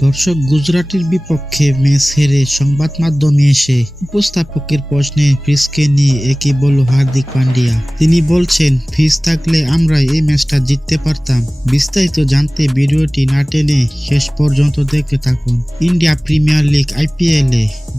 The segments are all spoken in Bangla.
দর্শক গুজরাটের বিপক্ষে ম্যাচ হেরে সংবাদ মাধ্যমে এসে উপস্থাপকের প্রশ্নে ফ্রিজকে নিয়ে একে বলল হার্দিক পান্ডিয়া। তিনি বলছেন, ফ্রিজ থাকলে আমরা এই ম্যাচটা জিততে পারতাম। বিস্তারিত জানতে ভিডিওটি না টেনে শেষ পর্যন্ত দেখতে থাকুন। ইন্ডিয়া প্রিমিয়ার লিগ আইপিএল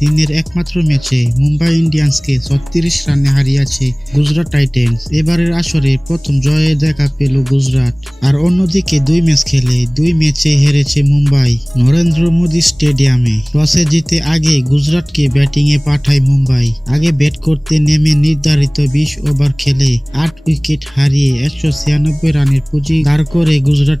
দিনের একমাত্র ম্যাচে মুম্বাই ইন্ডিয়ান্সকে ছত্রিশ রানে হারিয়েছে গুজরাট টাইটেন্স। এবারের আসরে প্রথম জয়ে দেখা পেল গুজরাট। আর অন্যদিকে দুই ম্যাচ খেলে দুই ম্যাচে হেরেছে মুম্বাই। নরেন্দ্র মোদী স্টেডিয়ামে। টসে জিতে আগে গুজরাটকে ব্যাটিংয়ে পাঠায় মুম্বাই। আগে ব্যাট করতে নেমে নির্ধারিত বিশ ওভার খেলে আট উইকেট হারিয়ে একশো ছিয়ানব্বই রানের পুঁজি দাঁড় করে গুজরাট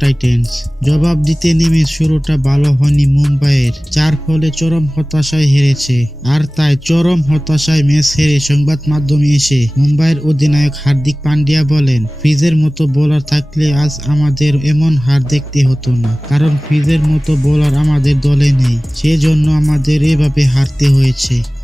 টাইটেন্স। জবাব দিতে নেমে শুরুটা ভালো হয়নি মুম্বাইয়ের। যার ফলে চরম হতাশায় হেরেছে। আর তাই চরম হতাশায় ম্যাচ হেরে সংবাদ মাধ্যমে এসে মুম্বাইয়ের অধিনায়ক হার্দিক পান্ডিয়া বলেন, ফ্রিজের মতো বোলার থাকলে আজ আমাদের এমন হার দেখতে হতো না। কারণ ফ্রিজের মতো বোলার আমাদের দলে নেই। সেজন্য আমাদের এভাবে হারতে হয়েছে।